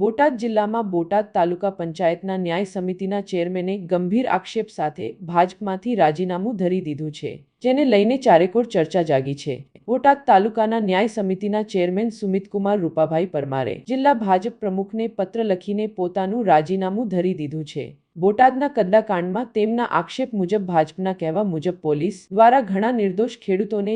બોટાદ જિલ્લામાં બોટાદ તાલુકા પંચાયતના ન્યાય સમિતિના ચેરમેને ગંભીર આક્ષેપ સાથે ભાજપમાંથી રાજીનામું ધરી દીધું છે, જેને લઈને ચારેકોર ચર્ચા જાગી છે. બોટાદ તાલુકાના ન્યાય સમિતિના ચેરમેન સુમિતકુમાર રૂપાભાઈ પરમારે જિલ્લા ભાજપ પ્રમુખને પત્ર લખીને પોતાનું રાજીનામું ધરી દીધું છે. બોટાદના કદલાકાંડમાં તેમના આક્ષેપ મુજબ ભાજપના કહેવા મુજબ પોલીસ દ્વારા ઘણા નિર્દોષ ખેડૂતોને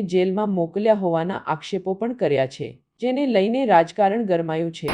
જેલમાં મોકલ્યા હોવાના આક્ષેપો પણ કર્યા છે, જેને લઈને રાજકારણ ગરમાયું છે.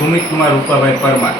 સુમિત કુમાર રૂપાભાઈ પરમાર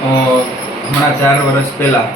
હમણાં ચાર વર્ષ પહેલાં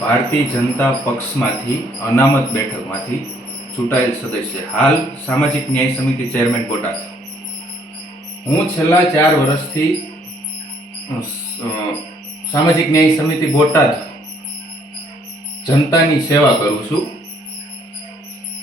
ભારતીય જનતા પક્ષમાંથી અનામત બેઠકમાંથી ચૂંટાયેલ સદસ્ય. હાલ સામાજિક ન્યાય સમિતિ ચેરમેન બોટાદ. હું છેલ્લા ચાર વર્ષથી સામાજિક ન્યાય સમિતિ બોટાદ જનતાની સેવા કરું છું.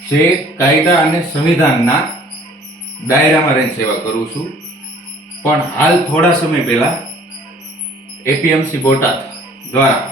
જે કાયદા અને સંવિધાનના દાયરામાં રહીને સેવા કરું છું. પણ હાલ થોડા સમય પહેલા એપીએમસી બોટાદ દ્વારા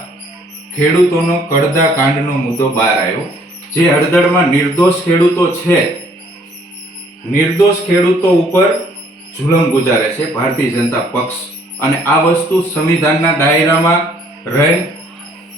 ખેડૂતોનો કડદા કાંડનો મુદ્દો બહાર આવ્યો, જે હળદળમાં નિર્દોષ ખેડૂતો છે. નિર્દોષ ખેડૂતો ઉપર જુલમ ગુજારે છે. ભારતીય જનતા પક્ષ અને આ વસ્તુ સંવિધાનના દાયરામાં રહે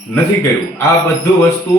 નથી કર્યું. આ બધું વસ્તુ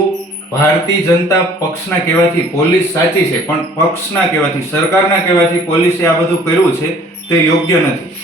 ભારતીય જનતા પક્ષના કહેવાથી પોલીસ સાચી છે, પણ પક્ષના કહેવાથી, સરકારના કહેવાથી પોલીસે આ બધું કર્યું છે. તે યોગ્ય નથી.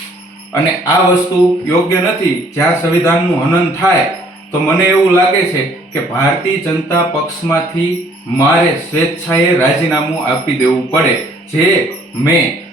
અને આ વસ્તુ યોગ્ય નથી, જ્યાં સંવિધાનનું હનન થાય, તો મને એવું લાગે છે કે ભારતીય જનતા પક્ષમાંથી મારે સ્વેચ્છાએ રાજીનામું આપી દેવું પડે, જે મેં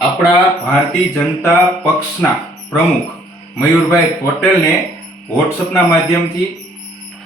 આપણા ભારતીય જનતા પક્ષના પ્રમુખ મયુરભાઈ પટેલને વોટ્સઅપના માધ્યમથી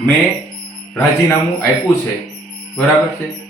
મેં રાજીનામું આપ્યું છે. બરાબર છે?